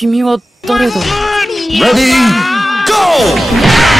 君は誰だレディーゴー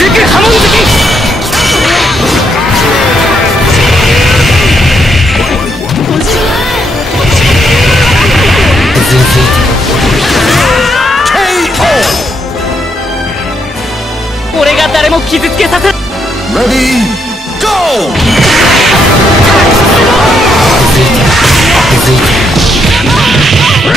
続く波紋好き俺が誰も傷つけさせ Ready, go!